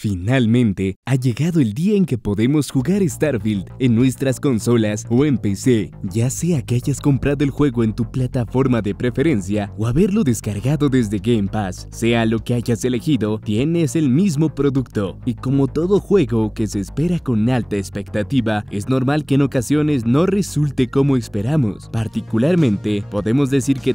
Finalmente, ha llegado el día en que podemos jugar Starfield en nuestras consolas o en PC, ya sea que hayas comprado el juego en tu plataforma de preferencia o haberlo descargado desde Game Pass. Sea lo que hayas elegido, tienes el mismo producto. Y como todo juego que se espera con alta expectativa, es normal que en ocasiones no resulte como esperamos. Particularmente, podemos decir que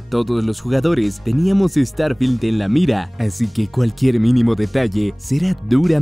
todos los jugadores teníamos Starfield en la mira, así que cualquier mínimo detalle será dura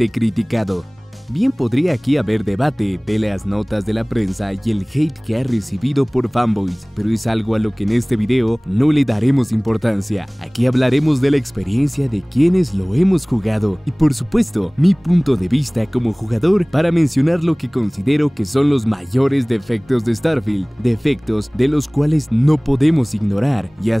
criticado. Bien podría aquí haber debate de las notas de la prensa y el hate que ha recibido por fanboys, pero es algo a lo que en este video no le daremos importancia. Aquí hablaremos de la experiencia de quienes lo hemos jugado y por supuesto mi punto de vista como jugador para mencionar lo que considero que son los mayores defectos de Starfield, defectos de los cuales no podemos ignorar, ya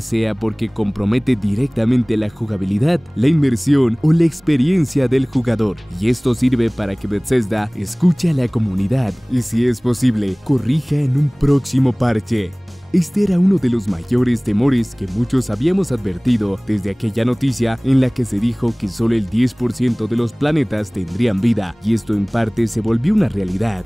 sea porque compromete directamente la jugabilidad, la inmersión o la experiencia del jugador. Y esto sirve para que Bethesda escucha a la comunidad y si es posible, corrija en un próximo parche. Este era uno de los mayores temores que muchos habíamos advertido desde aquella noticia en la que se dijo que solo el 10% de los planetas tendrían vida, y esto en parte se volvió una realidad,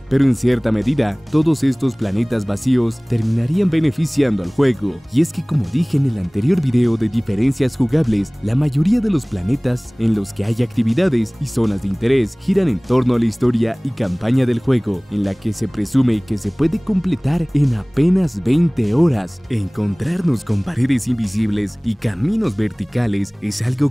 pero en cierta medida, todos estos planetas vacíos terminarían beneficiando al juego, y es que como dije en el anterior video de diferencias jugables, la mayoría de los planetas en los que hay actividades y zonas de interés giran en torno a la historia y campaña del juego, en la que se presume que se puede completar en apenas 20 horas. Encontrarnos con paredes invisibles y caminos verticales es algo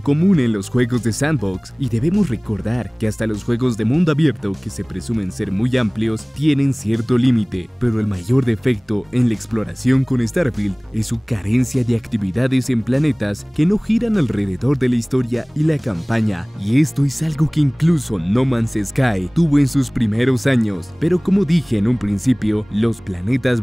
común en los juegos de sandbox y debemos recordar que hasta los juegos de mundo abierto que se presumen ser muy amplios tienen cierto límite, pero el mayor defecto en la exploración con Starfield es su carencia de actividades en planetas que no giran alrededor de la historia y la campaña, y esto es algo que incluso No Man's Sky tuvo en sus primeros años, pero como dije en un principio, los planetas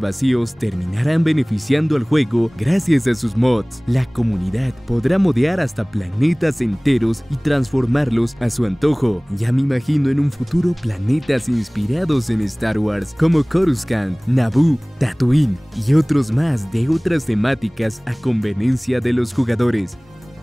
vacíos terminarán beneficiando al juego gracias a sus mods. La comunidad podrá modear hasta planetas enteros y transformarlos a su antojo. Ya me imagino en un futuro planetas inspirados en Star Wars como Coruscant, Naboo, Tatooine y otros más de otras temáticas a conveniencia de los jugadores.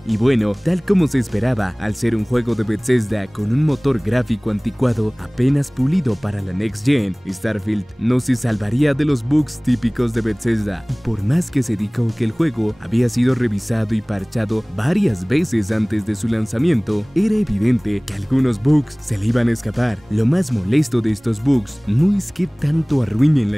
Y bueno, tal como se esperaba, al ser un juego de Bethesda con un motor gráfico anticuado apenas pulido para la Next Gen, Starfield no se salvaría de los bugs típicos de Bethesda. Y por más que se dijo que el juego había sido revisado y parchado varias veces antes de su lanzamiento, era evidente que algunos bugs se le iban a escapar. Lo más molesto de estos bugs no es que tanto arruinen la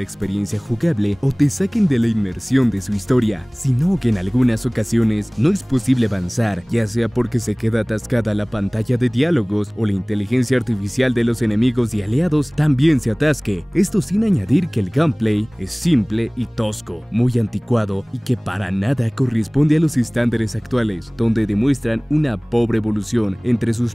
experiencia jugable o te saquen de la inmersión de su historia, sino que en algunas ocasiones no es posible avanzar ya sea porque se queda atascada la pantalla de diálogos o la inteligencia artificial de los enemigos y aliados también se atasque. Esto sin añadir que el gameplay es simple y tosco, muy anticuado y que para nada corresponde a los estándares actuales, donde demuestran una pobre evolución entre sus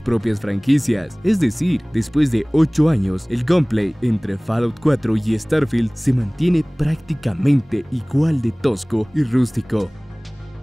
propias franquicias. Es decir, después de 8 años, el gameplay entre Fallout 4 y Starfield se mantiene prácticamente igual de tosco y rústico.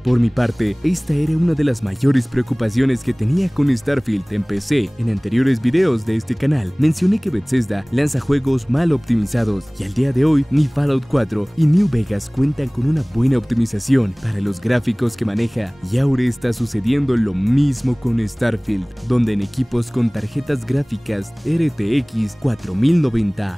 Por mi parte, esta era una de las mayores preocupaciones que tenía con Starfield en PC. En anteriores videos de este canal mencioné que Bethesda lanza juegos mal optimizados y al día de hoy ni Fallout 4 y New Vegas cuentan con una buena optimización para los gráficos que maneja y ahora está sucediendo lo mismo con Starfield, donde en equipos con tarjetas gráficas RTX 4090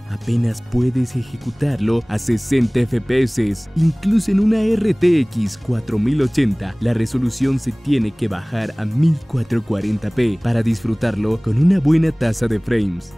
apenas puedes ejecutarlo a 60 FPS, incluso en una RTX 4080 la resolución se tiene que bajar a 1440p para disfrutarlo con una buena tasa de frames.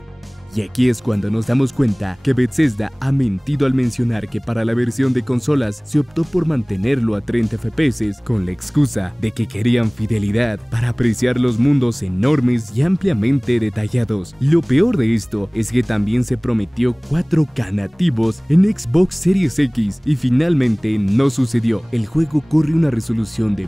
Y aquí es cuando nos damos cuenta que Bethesda ha mentido al mencionar que para la versión de consolas se optó por mantenerlo a 30 FPS con la excusa de que querían fidelidad para apreciar los mundos enormes y ampliamente detallados. Lo peor de esto es que también se prometió 4K nativos en Xbox Series X y finalmente no sucedió. El juego corre una resolución de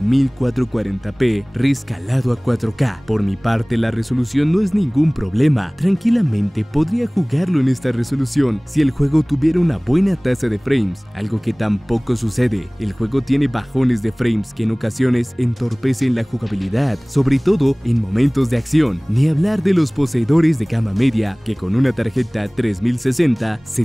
1440p rescalado a 4K. Por mi parte la resolución no es ningún problema, tranquilamente podría jugarlo en esta resolución si el juego tuviera una buena tasa de frames, algo que tampoco sucede. El juego tiene bajones de frames que en ocasiones entorpecen la jugabilidad, sobre todo en momentos de acción, ni hablar de los poseedores de gama media que con una tarjeta 3060 se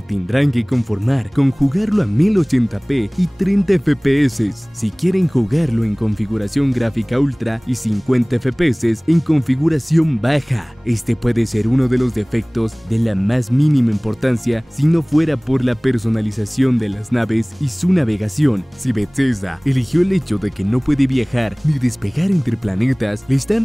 tendrán que conformar con jugarlo a 1080p y 30 fps si quieren jugarlo en configuración gráfica ultra y 50 fps en configuración baja. Este puede ser uno de los defectos de la más mínima importancia si no fuera por la personalización de las naves y su navegación. Si Bethesda eligió el hecho de que no puede viajar ni despegar entre planetas, le están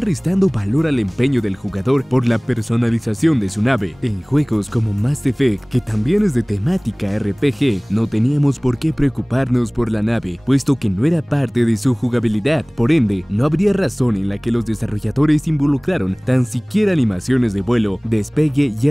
restando valor al empeño del jugador por la personalización de su nave. En juegos como Mass Effect, que también es de temática RPG, no teníamos por qué preocuparnos por la nave, puesto que no era parte de su jugabilidad. Por ende, no habría razón en la que los desarrolladores involucraron tan siquiera animaciones de vuelo, despegue y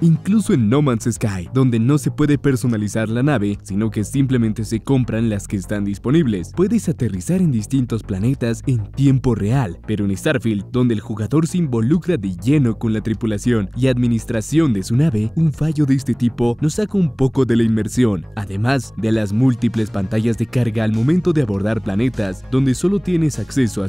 incluso en No Man's Sky, donde no se puede personalizar la nave, sino que simplemente se compran las que están disponibles. Puedes aterrizar en distintos planetas en tiempo real, pero en Starfield, donde el jugador se involucra de lleno con la tripulación y administración de su nave, un fallo de este tipo nos saca un poco de la inmersión, además de las múltiples pantallas de carga al momento de abordar planetas, donde solo tienes acceso a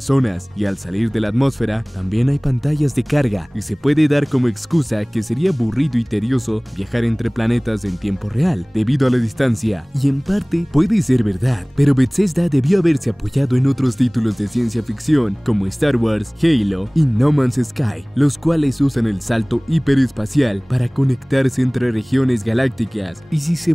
zonas, y al salir de la atmósfera también hay pantallas de carga, y se puede dar como excusa que sería aburrido y tedioso viajar entre planetas en tiempo real, debido a la distancia, y en parte puede ser verdad, pero Bethesda debió haberse apoyado en otros títulos de ciencia ficción como Star Wars, Halo y No Man's Sky, los cuales usan el salto hiperespacial para conectarse entre regiones galácticas, y si se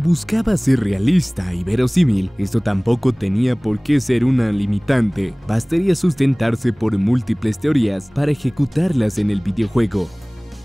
buscaba ser realista y verosímil, esto tampoco tenía por qué ser una limitante, bastaría sustentarse por múltiples teorías para ejecutarlas en el videojuego.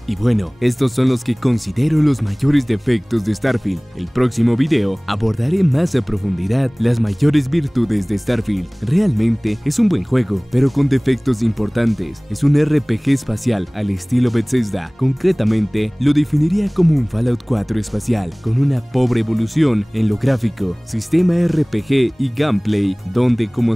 Y bueno, estos son los que considero los mayores defectos de Starfield. El próximo video abordaré más a profundidad las mayores virtudes de Starfield. Realmente es un buen juego, pero con defectos importantes. Es un RPG espacial al estilo Bethesda. Concretamente, lo definiría como un Fallout 4 espacial, con una pobre evolución en lo gráfico, sistema RPG y gameplay, donde como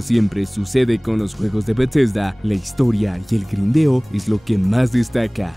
siempre sucede con los juegos de Bethesda, la historia y el grindeo es lo que más destaca.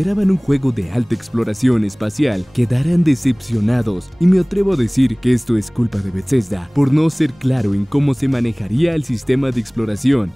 Esperaban un juego de alta exploración espacial quedarán decepcionados y me atrevo a decir que esto es culpa de Bethesda por no ser claro en cómo se manejaría el sistema de exploración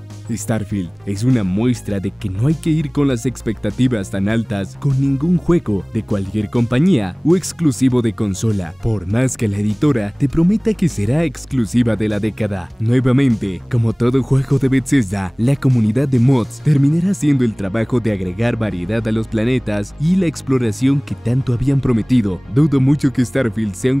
Starfield es una muestra de que no hay que ir con las expectativas tan altas con ningún juego de cualquier compañía o exclusivo de consola, por más que la editora te prometa que será exclusiva de la década. Nuevamente, como todo juego de Bethesda, la comunidad de mods terminará haciendo el trabajo de agregar variedad a los planetas y la exploración que tanto habían prometido. Dudo mucho que Starfield sea un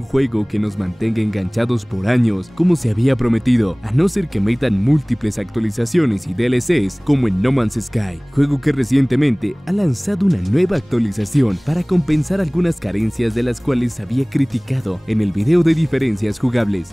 juego que nos mantenga enganchados por años como se había prometido, a no ser que metan múltiples actualizaciones y DLCs como en No Man's Sky, juego que recientemente ha lanzado una nueva actualización para compensar algunas carencias de las cuales había criticado en el video de diferencias jugables.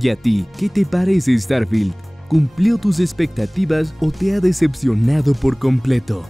¿Y a ti, qué te parece Starfield? ¿Cumplió tus expectativas o te ha decepcionado por completo?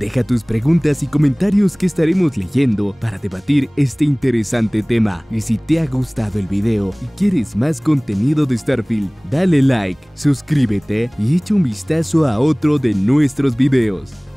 Deja tus preguntas y comentarios que estaremos leyendo para debatir este interesante tema. Y si te ha gustado el video y quieres más contenido de Starfield, dale like, suscríbete y echa un vistazo a otro de nuestros videos.